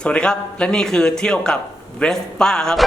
สวัสดีครับ และนี่คือเที่ยวกับเวสป้าครับ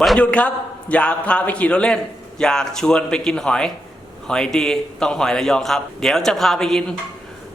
วันหยุดครับ อยากพาไปขี่รถเล่น อยากชวนไปกินหอย หอยดีต้องหอยระยองครับ เดี๋ยวจะพาไปกิน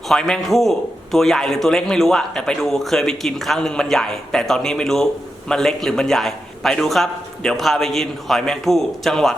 หอยแมงผู้ตัวใหญ่หรือตัวเล็กไม่รู้อะแต่ไปดูเคยไปกินครั้งหนึ่งมันใหญ่ แต่ตอนนี้ไม่รู้มันเล็กหรือมันใหญ่ ไปดูครับ เดี๋ยวพาไปกินหอยแมงผู้จังหวัด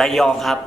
ระยองครับ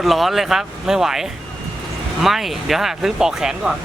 ตรร้อนเลยครับ ไม่ไหว ไม่เดี๋ยวหาซื้อปลอกแขนก่อน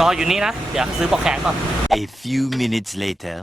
รออยู่นี่นะ เดี๋ยวซื้อปลอกแขนก่อน A few minutes later.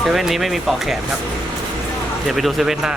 เซเว่นนี้ไม่มีปลอกแขนครับ เดี๋ยวไปดูเซเว่นหน้า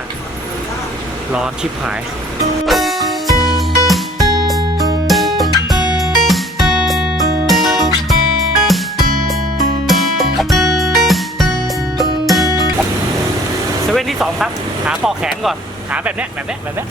ร้อนชิบหายเซเว่นที่สองครับ หาปลอกแขนก่อน หาแบบเนี้ยแบบเนี้ยแบบเนี้ย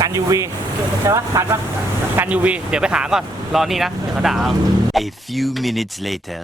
กัน UV ใช่ปะกันปะกัน UV เดี๋ยวไปหาก่อน รอนี่นะ เดี๋ยวเขาด่าเอา A few minutes later.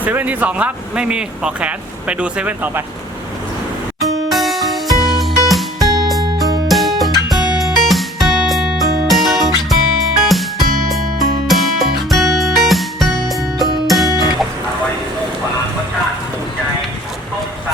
เซเว่นที่สองครับ ไม่มีปลอกแขน ไปดูเซเว่นต่อไป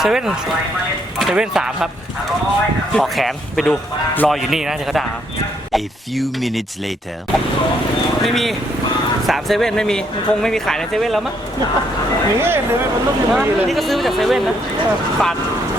เซเว่นเซเว่นสามครับปลอกแขนไปดูรออยู่นี่นะเดี๋ยวเขาด่าเอา A few minutes later. ไม่มีสามเซเว่นไม่มีมันคงไม่มีขายในเซเว่นแล้วมั้งนี่เดี๋ยวมันต้องมีเลยนี่ก็ซื้อมาจากเซเว่นนะฝาก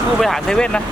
ผู้บริหารเซเว่นนะ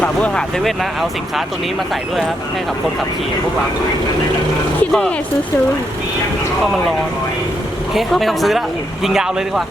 ฝากผู้บริหารเซเว่นนะเอาสินค้าตัวนี้มาใส่ด้วยครับให้กับคนขับขี่พวกเราคิดได้ไงซื้อซื้อก็มันร้อนโอเคไม่ต้องซื้อแล้วยิงยาวเลยดีกว่า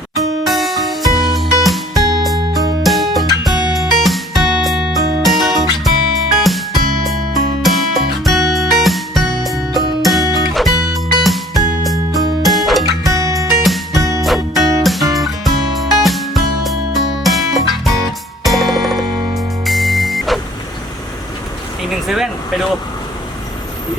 กหนึ่งเซเว่นไปดู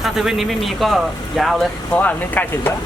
ถ้าเซเว่นนี้ไม่มีก็ยาวเลย เพราะว่านี่ใกล้ถึงแล้ว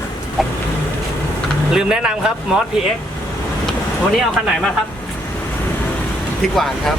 ลืมแนะนำครับมอส PX วันนี้เอาคันไหนมาครับ พริกหวานครับ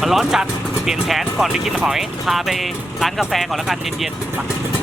มันร้อนจัด เปลี่ยนแผนก่อนไปกินหอย พาไปร้านกาแฟก่อนแล้วกันเย็นๆ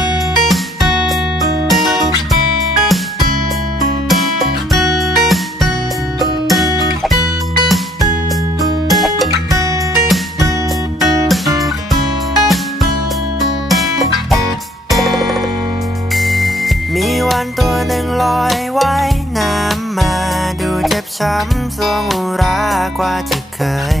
ำสวงอุรากว่าที่เคย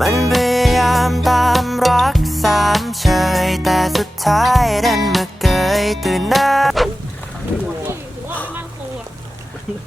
มันพยายามตามรักสามเฉย แต่สุดท้ายดันมาเกยตื่นหน้า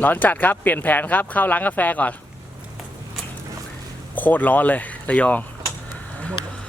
ร้อนจัดครับ เปลี่ยนแผนครับ เข้าร้านกาแฟก่อน โคตรร้อนเลยระยอง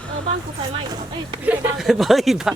เออบ้านกูไฟไหม้เอ้ยไม่ใช่บ้านเฮ้ยบ้า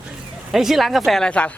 เฮ้ยชื่อร้านกาแฟอะไรสัน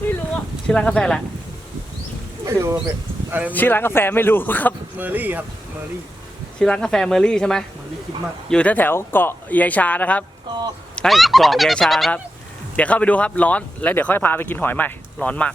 ไม่รู้อะชื่อร้านกาแฟอะไร ไม่รู้ว่าเป็น อะไรชื่อร้านกาแฟไม่รู้ครับ เมอร์รี่ครับเมอร์รี่ชื่อร้านกาแฟเมอรี่ใช่ไหมเมอร์รี่คิดมากอยู่แถวๆเกาะยายชานะครับกอกเฮ้ยกรอกยายชาครับ เดี๋ยวเข้าไปดูครับร้อนแล้วเดี๋ยวค่อยพาไปกินหอยใหม่ ร้อนมาก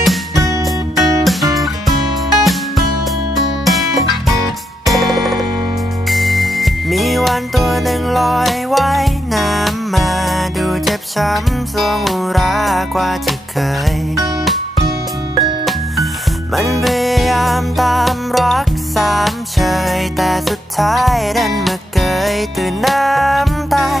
รักสามเฉยแต่สุดท้ายดันมาเกยตื่นน้ำตาย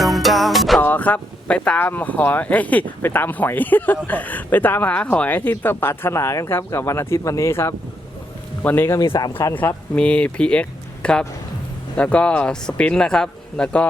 จงจำต่อครับไปตามหอยเอ้ยไปตามหอย ไปตามหาหอยที่ตปรารถนากันครับ กับวันอาทิตย์วันนี้ครับ วันนี้ก็มี 3 คันครับ มี PX ครับ แล้วก็สปินนะครับ แล้วก็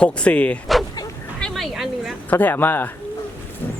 64 ให้มาอีกอันหนึ่งแล้วเขาแถมมาเหรอ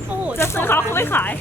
โอ้โหจะซื้อเขาเขาไม่ขาย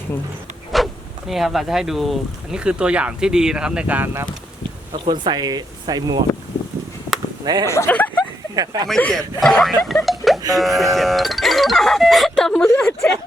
นี่ครับเราจะให้ดู อันนี้คือตัวอย่างที่ดีนะครับในการนะครับเราควรใส่ใส่หมวกแน่ ไม่เจ็บแต่มือเจ็บ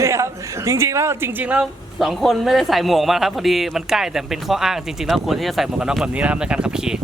นี่ครับจริงๆแล้วจริง ๆ แล้วสองคนไม่ได้ใส่หมวกมาครับพอดีมันใกล้แต่เป็นข้ออ้างจริงๆแล้วควรที่จะใส่หมวกกันน็อกแบบนี้นะครับในการขับขี่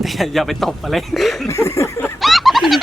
แต่อย่าอย่าไปตบอะไร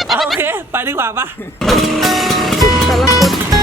เอาโอเค ไปดีกว่าปะแต่ละคน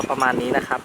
ก็ประมาณนี้นะครับ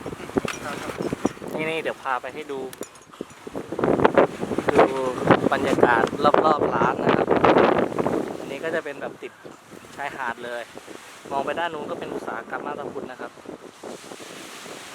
นี่นี่เดี๋ยวพาไปให้ดู ดูบรรยากาศรอบๆร้านนะครับ อันนี้ก็จะเป็นแบบติดชายหาดเลย มองไปด้านนู้นก็เป็นอุตสาหกรรมมาตาพุทธนะครับ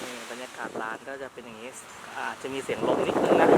นี่บรรยากาศร้านก็จะเป็นอย่างนี้ อาจจะมีเสียงลมนิดนึงนะ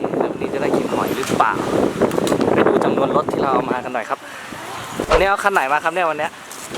นี่นี่จะได้กินหอยหรือเปล่า ไปดูจำนวนรถที่เราเอามากันหน่อยครับ วันนี้เอาคันไหนมาครับเนี่ยวันนี้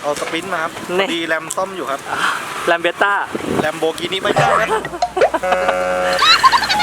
เอาสปรินต์มาครับนี่ดีแรมซ่อมอยู่ครับแลมเบต้า แรมโบกินี่ไม่ใช่นะ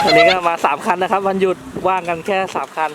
วันนี้ก็มาสามคันนะครับ วันหยุดว่างกันแค่สามคัน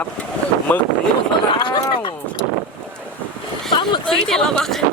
ครับหมึกนี่มะนาวปลาหมึกเอ้ยเดี๋ยวเรามากัน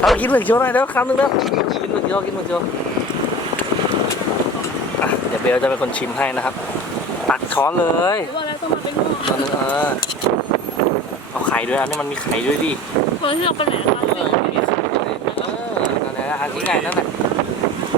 เอากินหมึกโชว์หน่อยเดี๋ยวคำหนึ่งเดี๋ยวกินหมึกโชว์กินหมึกโชว์อะเดี๋ยวเบลจะเป็นคนชิมให้นะครับ ตักช้อนเลยหรือว่าแล้วต้องมาเป็นหม้อช้อนนึงเออเอาไข่ด้วยอันนี้มันมีไข่ด้วยดิคนที่เราไปไหนนะคะเออมีไข่ด้วยเออนั่นแหละอันนี้ไงนั่นแหละ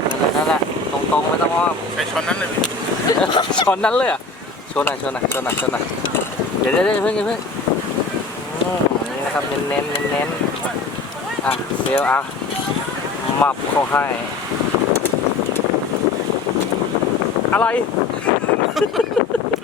นั่นแหละนั่นแหละตรงๆไม่ต้องอ้อมใช้ช้อนนั้นเลยพี่ ช้อนนั้นเลยเหรอะโช ว์หน่อยโชว์หน่อยโชว์หน่อยโชว์หน่อยเดี๋ยวเดี๋ยวเดี๋ยวเพิ่งอย่าเพิ่งอืมนี่นะครับเน้นเน้นเน้นเน้นๆอะเบลอะมับเขาให้ อะไร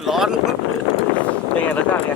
ร้อนเป็นไงรสชาติเป็นไง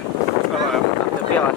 อร่อยครับเปรี้ยวๆอะ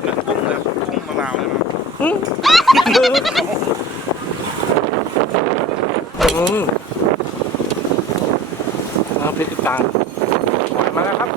เหมือนกุ้งเลยกุ้งมะนาวเลยมั้ง อืมอืมน้ำพริกกลางหอยมาแล้วครับ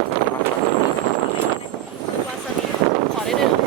วาซาบิขอได้เลยเหรอ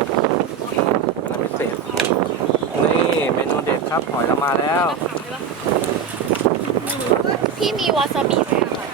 น้ำพริกเศษนี่เมนูเด็ดครับหอยเรามาแล้ว พี่มีวาซาบิไหมอะคะ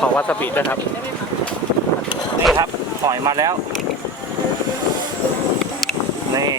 ขอวาซาบิด้วยครับได้ไหมคะนี่ครับหอยมาแล้ว นี่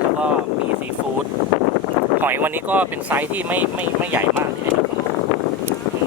แล้วก็มีซีฟู้ด หอยวันนี้ก็เป็นไซส์ที่ไม่ไม่ไม่ใหญ่มากที่ได้ดูอืม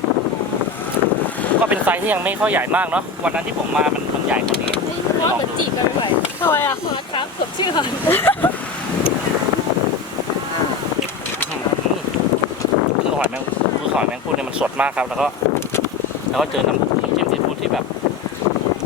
ก็เป็นไซส์ที่ยังไม่ค่อยใหญ่มากเนาะ วันนั้นที่ผมมามันมันใหญ่กว่านี้ เฮ้ยว่าเหมือนจีบกันไปทำไมอะมาครับสดชื่อก่อน อื้อหือคือหอยแมงคื อหอยแมงพู่เนี่ยมันสดมากครับ แล้วก็ แล้วก็เจอน้ำจิ้มซีฟู้ดที่แบบ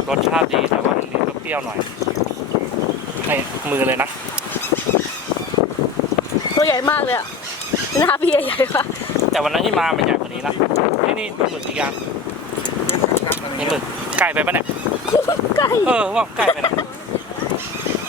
รสชาติดีแต่ว่ามันมีเปรี้ยวๆหน่อยในในมือเลยนะ ตัวใหญ่มากเลยอะหน้าพี่ใหญ่มากแต่วันนั้นที่มามันใหญ่กว่านี้นะนี่นี่ดูหมึกอีกอย่างนี่หมึกใกล้ไปปะเนี่ยใกล้เออว่าใกล้ไปนะ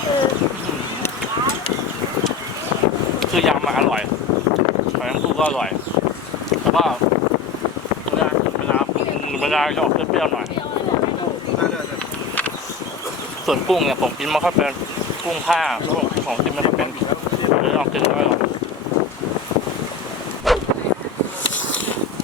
เออคือยำมาอร่อยหอยนางรมก็อร่อยแต่ ว่าเวลาเวลาเวลาจะออกเปรี้ยวๆหน่อย ส่วนกุ้งเนี่ยผมกินไม่ค่อยเป็นกุ้งผ้าเพราะผมผมกินไม่ค่อยเป็นเลยลองกินไม่หรอก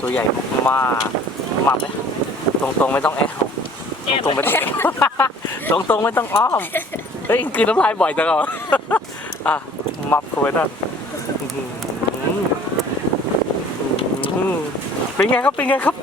ตัวใหญ่มากมาไหมตรงตรงๆไม่ต้องแอลตรงตรงๆไม่ต้องแอลตรงตรงๆไม่ต้องอ้อมเฮ้ยกินน้ำลายบ่อยจังเหรออะมับเข้าไปนั่นอื้อหือ อื้อหือเป็นไงครับเป็นไงครับ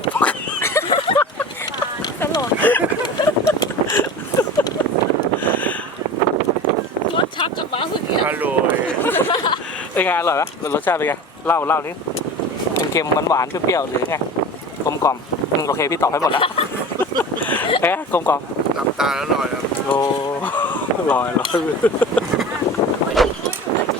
ตลกรสชักจากบ้าสุดเนี่ยอร่อยเป็นไงอร่อยไหมรสชาติเป็นไงเล่าเล่านิดเค็มๆหวานๆเปรี้ยวๆหรือไงกลมกล่อมอืมโอเคพี่ตอบให้หมดแล้วเอ๊ะกลมกล่อมหลับตาแล้วหน่อยครับโอ้ลอยลอย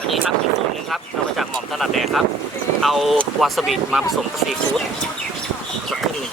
อันนี้ครับอีกสูตรหนึ่งครับเอามาจากหม่อมถนัดแดกครับ เอาวาซาบิมาผสมกับซีฟู้ดสักครึ่งหนึ่ง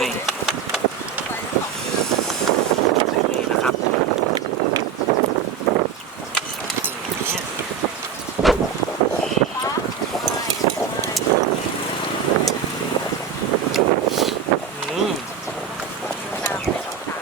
นี่นี่นะครับอืม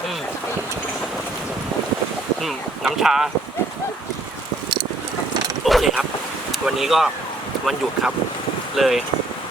อืมอืมน้ำชา โอเคครับ วันนี้ก็วันหยุดครับ เลย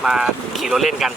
มาขี่รถเล่นกัน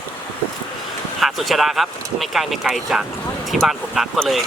หาดสุชาดาครับ ไม่ใกล้ไม่ไกลจากที่บ้านผมนักก็เลย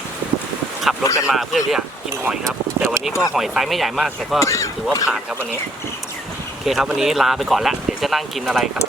ขับรถกันมาเพื่อที่จะกินหอยครับ แต่วันนี้ก็หอยไซส์ไม่ใหญ่มาก แต่ก็ถือว่าผ่านครับวันนี้โอเคครับวันนี้ลาไปก่อนละเดี๋ยวจะนั่งกินอะไรกับ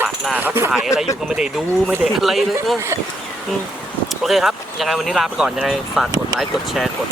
ปาดหน้าเขาถ่ายอะไรอยู่ก็ไม่ได้ดูไม่ได้อะไรเลยเออ โอเคครับ ยังไงวันนี้ลาไปก่อน ยังไงฝากกดไลค์ กดแชร์ กด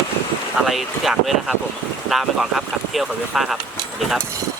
อะไรทุกอย่างด้วยนะครับผม ลาไปก่อนครับขับเที่ยวกับเวฟ้าครับ สวัสดีครับ